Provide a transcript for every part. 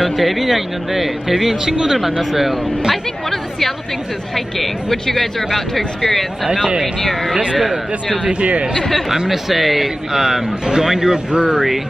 전 데빈이랑 있는데 데빈 친구들 만났어요. I think one of the Seattle things is hiking, which you guys are about to experience at Mount Rainier. That's Yeah. good. That's good to hear. I'm gonna say um, going to a brewery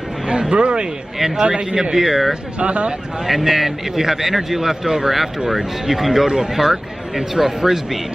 Brewery and I like drinking a here. beer, Uh huh. and then if you have energy left over afterwards, you can go to a park and throw a frisbee.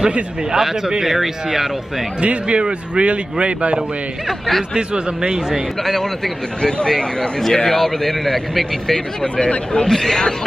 Frisbee after That's a beer. very Seattle thing. This beer was really great, by the way. this, this was amazing. I don't want to think of the good thing, you know. what I mean, it's gonna be Yeah. all over the internet. It could make me famous one day. Like, oh, Seattle.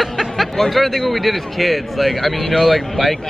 well, I'm trying to think what we did as kids. Like, I mean, you know, like bike,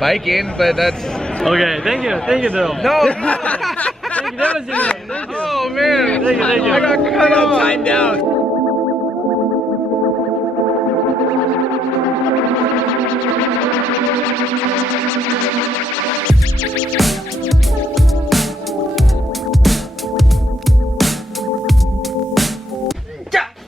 biking, but that's Okay, thank you, thank you, though. no. Thank you, that was it. Thank you. oh man, Thank you, thank you. I got cut off. Timed out.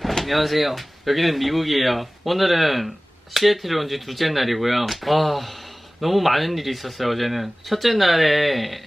안녕하세요. 여기는 미국이에요. 오늘은 시애틀에 온 지 둘째 날이고요. 와, 너무 많은 일이 있었어요, 어제는. 첫째 날에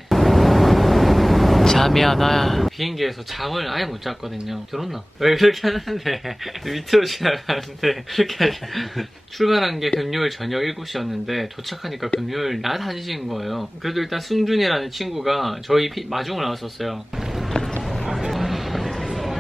잠이 안 와. 비행기에서 잠을 아예 못 잤거든요. 들었나? 왜 그렇게 하는데? 밑으로 지나가는데 그렇게. 출발한 게 금요일 저녁 7시였는데 도착하니까 금요일 낮 1시인 거예요. 그래도 일단 승준이라는 친구가 저희 피- 마중을 나왔었어요.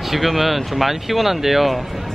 지금은 좀 많이 피곤한데요.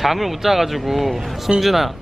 잠을 못 자가지고 승준아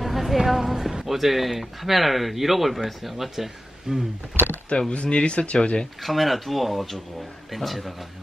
안녕하세요. 어제 카메라를 잃어버릴 뻔했어요. 맞지? 음. 또 무슨 일 있었지 어제? 카메라 두워가지고 벤치에다가 형아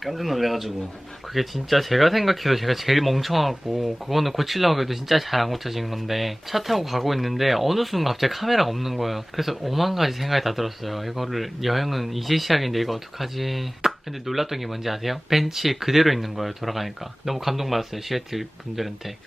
깜짝 놀래가지고. 그게 진짜 제가 생각해도 제가 제일 멍청하고 그거는 고치려고 해도 진짜 잘 안 고쳐지는 건데 차 타고 가고 있는데 어느 순간 갑자기 카메라가 없는 거예요. 그래서 오만 가지 생각이 다 들었어요. 이거를 여행은 이제 시작인데 이거 어떡하지? 근데 놀랐던 게 뭔지 아세요? 벤치에 그대로 있는 거예요 돌아가니까. 너무 감동받았어요 시애틀 분들한테.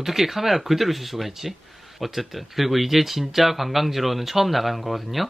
어떻게 카메라 그대로 줄 수가 있지? 어쨌든. 그리고 이제 진짜 관광지로는 처음 나가는 거거든요.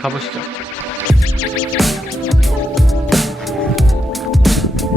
가보시죠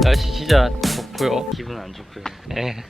날씨 진짜 좋고요 기분 안 좋고요 네,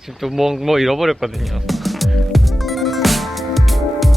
지금 또 뭐 뭐 잃어버렸거든요.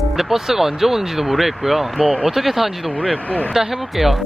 근데 버스가 언제 오는지도 모르겠고요. 뭐 어떻게 타는지도 모르겠고 일단 해볼게요.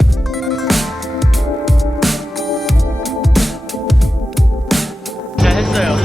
잘 했어요.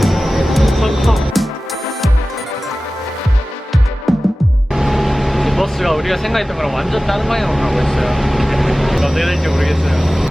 성공. 이 버스가 우리가 생각했던 거랑 완전 다른 방향으로 가고 있어요. 어떻게 될지 모르겠어요.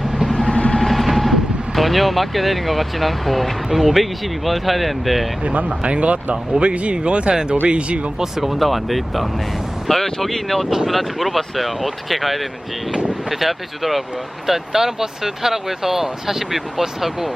전혀 맞게 내린 것 같진 않고. 여기 522번을 타야 되는데. 네 맞나? 아닌 것 같다. 522번을 타야 되는데 522번 버스가 온다고 안 돼 있다. 네. 아, 저기 있는 어떤 분한테 물어봤어요. 어떻게 가야 되는지. 대답해 주더라고요. 일단 다른 버스 타라고 해서 41번 버스 타고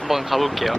한번 가볼게요.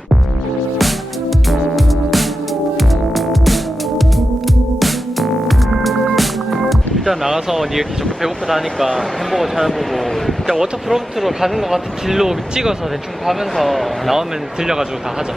일단 나가서 니가 계속 배고프다 하니까 햄버거 찾아보고 일단 워터 프론트로 가는 것 같은 길로 찍어서 대충 가면서 나오면 들려가지고 다 하자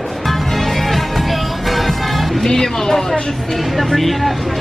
Medium or large? 미,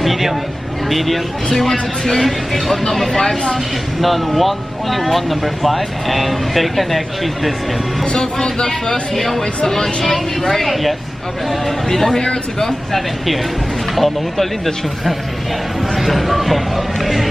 미디엄 미디엄 So you want a two of number fives? None one only one number five and bacon egg cheese biscuit So for the first meal, it's a lunch menu, right? Yes Okay. Or here to go? Here 어 너무 떨린다 중간에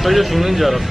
떨려 죽는 줄 알았어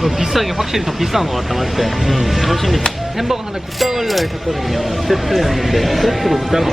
어, 비싼 게 확실히 더 비싼 것 같다 맞지? 응 훨씬 비싸 햄버거 하나 9달러에 샀거든요. 세트였는데 세트로 9달러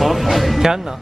어? 개안 나?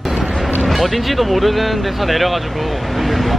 어딘지도 모르는 데서 내려가지고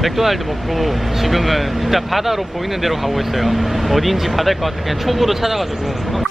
맥도날드 먹고 지금은 일단 바다로 보이는 데로 가고 있어요. 어딘지 바다일 것 같아. 그냥 촉으로 찾아가지고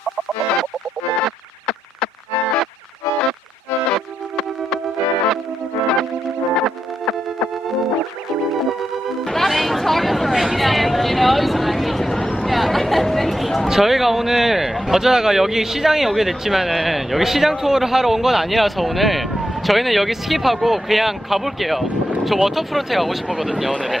저희가 오늘 어쩌다가 여기 시장에 오게 됐지만은 여기 시장 투어를 하러 온 건 아니라서 오늘 저희는 여기 스킵하고 그냥 가볼게요. 저 워터프론트에 가고 싶었거든요 오늘은.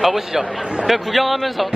가보시죠. 그냥 구경하면서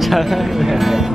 잘하네.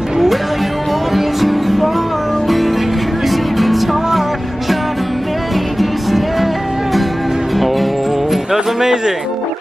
어메이징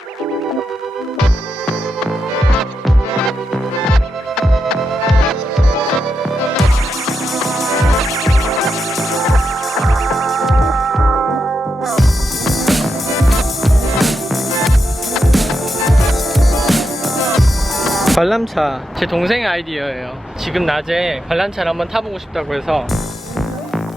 관람차. 제 동생의 아이디어예요. 지금 낮에 관람차를 한번 타보고 싶다고 해서.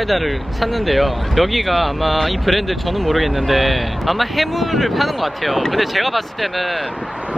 사이다를 샀는데요. 여기가 아마 이 브랜드 저는 모르겠는데 아마 해물을 파는 것 같아요. 근데 제가 봤을 때는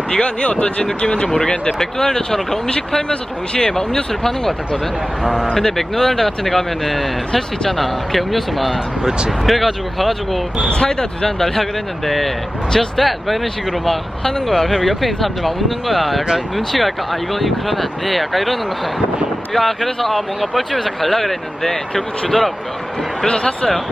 네가 네 어떤지 느낌인지 모르겠는데 맥도날드처럼 그런 음식 팔면서 동시에 막 음료수를 파는 것 같았거든. 아. 근데 맥도날드 같은 데 가면은 살 수 있잖아. 그냥 음료수만. 그렇지. 그래가지고 가가지고 사이다 두 잔 달라 그랬는데 just that! 막 이런 식으로 막 하는 거야. 그리고 옆에 있는 사람들 막 웃는 거야. 약간 눈치가 약간 아 이건 그러면 안 돼. 약간 이러는 거야 야 그래서 아 뭔가 뻘쭘해서 갈라 그랬는데 결국 주더라고요. 그래서 샀어요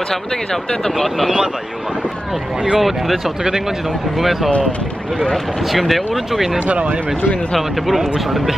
뭐 잘못된 게 잘못됐던 것 같다 궁금하다 이유가 어, 이거 도대체 어떻게 된 건지 너무 궁금해서 지금 내 오른쪽에 있는 사람 아니면 왼쪽에 있는 사람한테 물어보고 싶은데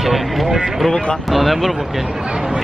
물어볼까? 어, 내가 물어볼게.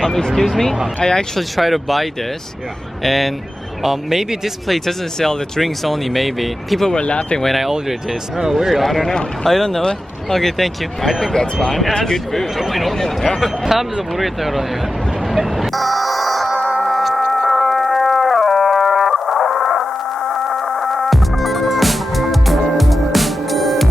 Um, excuse me? I actually try to buy this, and um, maybe this place doesn't sell the drinks only. Maybe people were laughing when I ordered this. Oh, weird. I don't know. I don't know. Okay, thank you. I think that's fine. It's good food. Totally normal. Yeah. 사람들도 모르겠다 그러네요.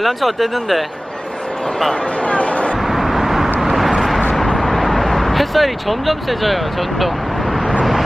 관람차 어땠는데? 햇살이 점점 세져요, 점점.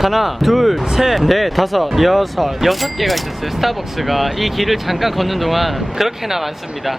하나, 둘, 셋, 넷, 다섯, 여섯, 여섯 개가 있었어요. 스타벅스가 이 길을 잠깐 걷는 동안 그렇게나 많습니다.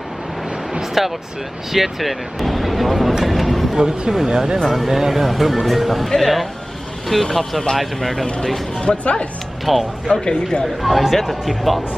스타벅스 시애틀에는. 여기 팁을 내야 되나 안 내야 되나 그걸 모르겠다. Two cups of ice American, please. What size? Tall. Okay, you got it. Uh, is that the tip box?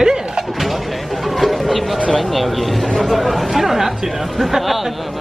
It is. Okay. 팁 박스가 있네 여기. You don't have to though. 아, no,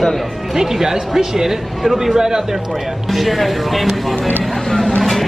no, no. Thank you guys. Appreciate it. It'll be right out there for you.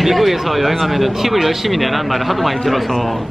미국에서 여행하면 팁을 열심히 내라는 말을 하도 많이 들어서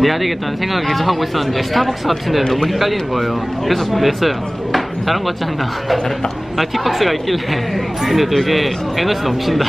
내야 되겠다는 생각을 계속 하고 있었는데 스타벅스 같은 데는 너무 헷갈리는 거예요 그래서 냈어요 잘한 것 같지 않나? 잘했다 아 팁박스가 있길래 근데 되게 에너지 넘친다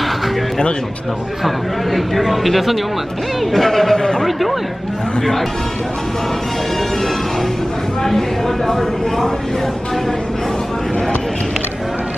에너지 넘친다고? 이제 손님 오면 Hey, how are you doing?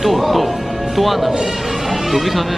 또, 또, 또 하나. 여기서는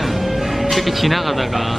이렇게 지나가다가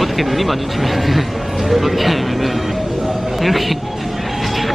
어떻게 눈이 마주치면 어떻게 하냐면은 이렇게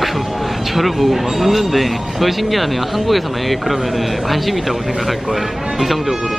자꾸 저를 보고 막 웃는데 그거 신기하네요. 한국에서 만약에 그러면은 관심 있다고 생각할 거예요. 이성적으로.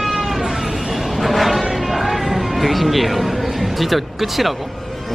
되게 신기해요. 진짜 끝이라고?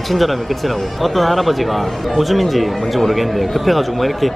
친절하면 끝이라고 어떤 할아버지가 오줌인지 뭔지 모르겠는데 급해가지고 막 이렇게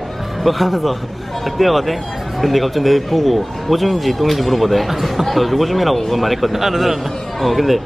막 하면서 딱 뛰어가대 근데 갑자기 내 보고 오줌인지 똥인지 물어보대 그래가지고 오줌이라고 말했거든 알아, 알아. 어 근데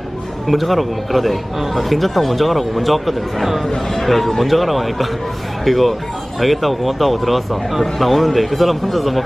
먼저 가라고 막 그러대 어. 나 괜찮다고 먼저 가라고 먼저 왔거든 그 사람 어. 그래가지고 먼저 가라고 하니까 그거 알겠다고 고맙다고 들어갔어 나오는데 그 사람 혼자서 막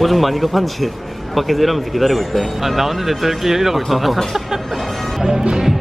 오줌 많이 급한지 밖에서 이러면서 기다리고 있대 아 나왔는데 또 이렇게 이러고 있잖아.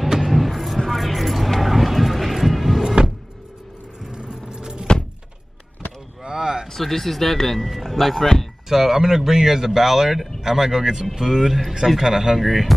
So this is Devin, my friend. So I'm gonna bring you guys to Ballard. I might go get some food because I'm kind of hungry.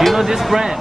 Do you know this brand?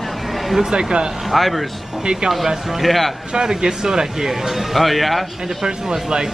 It looks like a Ivers. takeout restaurant. Yeah. Try to get soda here, Oh yeah. and the person was like,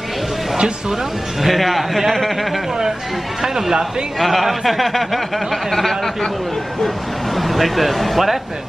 "Just soda?" Yeah. And the other people were kind of laughing. And I was like, no, no. And the other people were like this. What happened?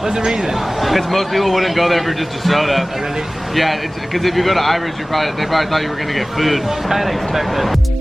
What's the reason? Because most people wouldn't go there for just a soda. I really Yeah, it's because if you go to Ivers, you probably they probably thought you were gonna get food. kind of expected.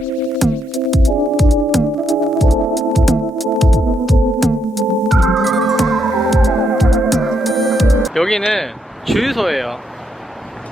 여기는 주유소예요.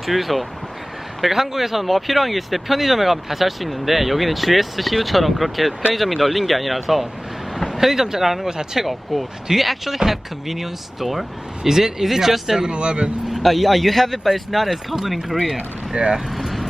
주유소. 그러니까 한국에서는 뭐가 필요한 게 있을 때 편의점에 가면 다 살 수 있는데 여기는 GSCU처럼 그렇게 편의점이 널린 게 아니라서 편의점이라는 거 자체가 없고 Do you actually have convenience store? Is it is it Yeah, just that 7-Eleven. uh, yeah, you have it but it's not as common in Korea. Yeah.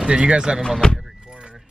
Yeah, you guys have them on like every corner.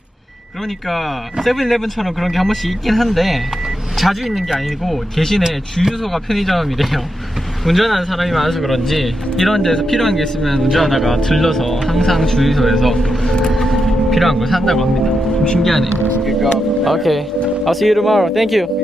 그러니까 세븐일레븐처럼 그런 게 한 번씩 있긴 한데 자주 있는 게 아니고 대신에 주유소가 편의점이래요 운전하는 사람이 많아서 그런지 이런 데서 필요한 게 있으면 운전하다가 들러서 항상 주유소에서 필요한 걸 산다고 합니다. 좀 신기하네. Good golf. Okay. I'll see you tomorrow. Thank you